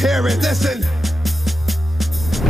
parent. Listen.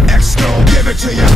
X gon' give it to you.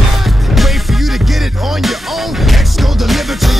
Wait for you to get it on your own. X gon' deliver to you.